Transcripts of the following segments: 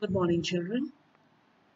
Good morning, children.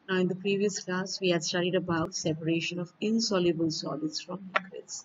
Now, in the previous class, we had studied about separation of insoluble solids from liquids.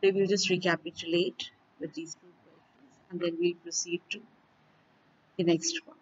Today, we'll just recapitulate with these two questions and then we'll proceed to the next one.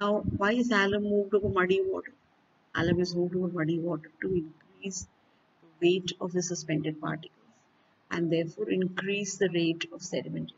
Now, why is alum moved over muddy water? Alum is moved over muddy water to increase the weight of the suspended particles and therefore increase the rate of sedimentation.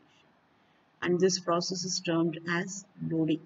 And this process is termed as loading.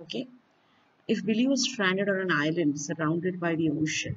Okay. If Billy was stranded on an island surrounded by the ocean,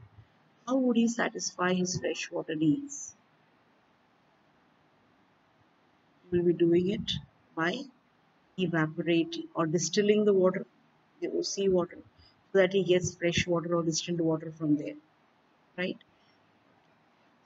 how would he satisfy his freshwater needs? He will be doing it by evaporating or distilling the water, the sea water, so that he gets fresh water or distilled water from there. Right?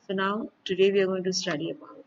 So now today we are going to study about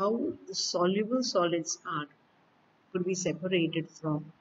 how the soluble solids are could be separated from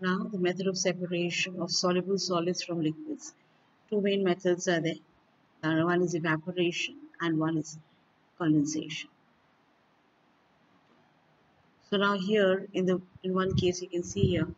now the method of separation of soluble solids from liquids. Two main methods are there. Uh, one is evaporation and one is condensation. So now here in the in one case you can see here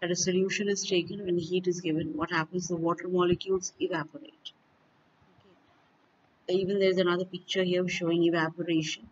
that a solution is taken when heat is given. What happens? The water molecules evaporate. Okay. Even there is another picture here showing evaporation.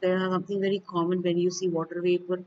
There is something very common when you see water vapor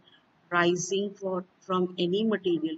rising for, from any material,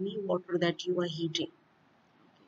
any water that you are heating. Okay.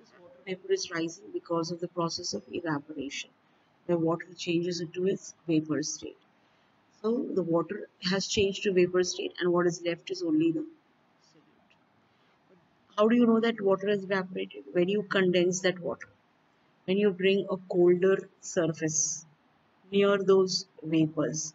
This water vapor is rising because of the process of evaporation, where water changes into its vapor state. So the water has changed to vapor state and what is left is only the solute. How do you know that water has evaporated? When you condense that water. When you bring a colder surface near those vapors,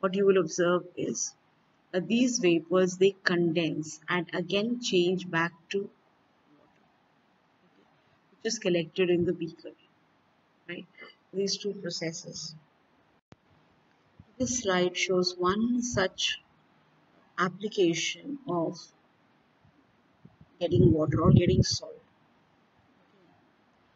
what you will observe is Uh, these vapors they condense and again change back to water which is collected in the beaker right? These two processes. This slide shows one such application of getting water or getting salt.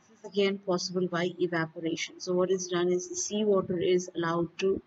This is again possible by evaporation. So what is done is the seawater is allowed to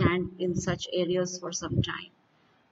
stand in such areas for some time.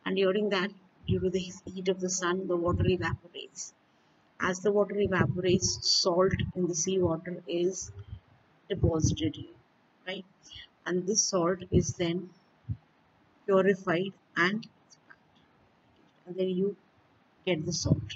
And during that due to the heat of the sun the water evaporates. As the water evaporates salt in the seawater is deposited here right? And this salt is then purified and and then you get the salt.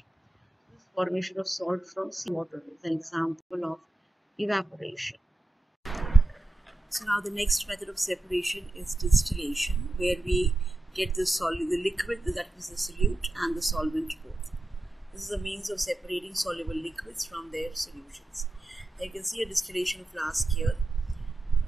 This formation of salt from seawater is an example of evaporation so now the next method of separation is distillation where we get the solid, the liquid that is the solute and the solvent both. This is a means of separating soluble liquids from their solutions. Now you can see a distillation flask here,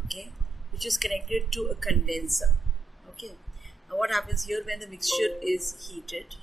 okay, which is connected to a condenser. Okay. Now what happens here when the mixture is heated,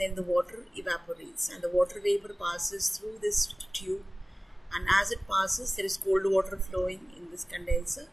then the water evaporates and the water vapor passes through this tube and as it passes there is cold water flowing in this condenser.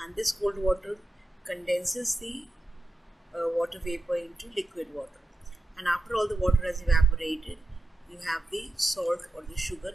And this cold water condenses the uh, water vapor into liquid water. And after all the water has evaporated you have the salt or the sugar.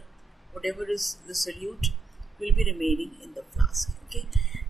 Whatever is the solute will be remaining in the flask okay?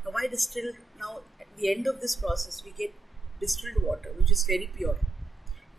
Now why distill now at the end of this process we get distilled water which is very pure.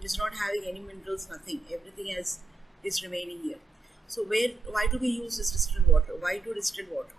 It is not having any minerals nothing. Everything has is remaining here so where why do we use this distilled water? Why do distilled water?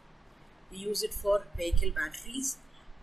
We use it for vehicle batteries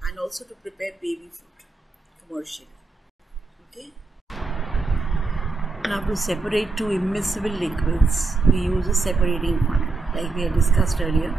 and also to prepare baby food commercially. Okay. Now to separate two immiscible liquids, we use a separating funnel like we had discussed earlier.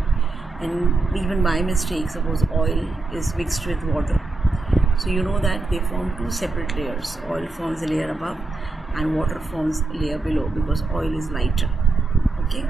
And even by mistake, suppose oil is mixed with water. So you know that they form two separate layers. Oil forms a layer above and water forms a layer below because oil is lighter okay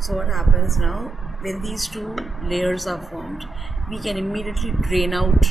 so what happens now when these two layers are formed we can immediately drain out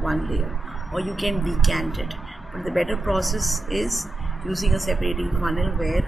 one layer or you can decant it. But the better process is using a separating funnel where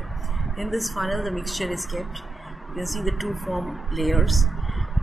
in this funnel the mixture is kept. You can see the two form layers.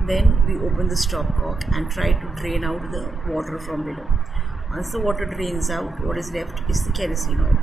Then we open the stopcock and try to drain out the water from below. Once the water drains out what is left is the kerosene oil.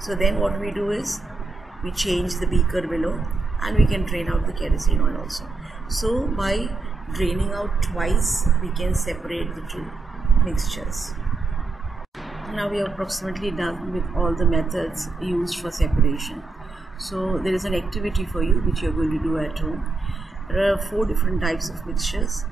So then what we do is we change the beaker below and we can drain out the kerosene oil also. So by draining out twice we can separate the two mixtures. Now we are approximately done with all the methods used for separation. So there is an activity for you which you're going to do at home. There are four different types of mixtures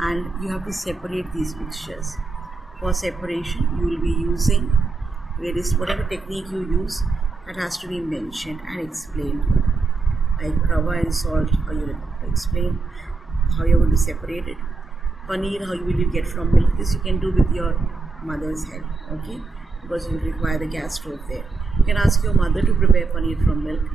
and you have to separate these mixtures. For separation you will be using various whatever technique you use that has to be mentioned and explained like and salt how you will explain how you're going to separate it. Paneer how you will get from milk this you can do with your mother's help okay? Because you require the gas stove there. You can ask your mother to prepare paneer from milk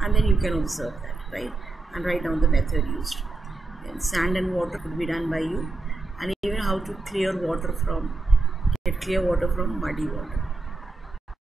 and then you can observe that right? And write down the method used. Then sand and water could be done by you and even how to clear water from get clear water from muddy water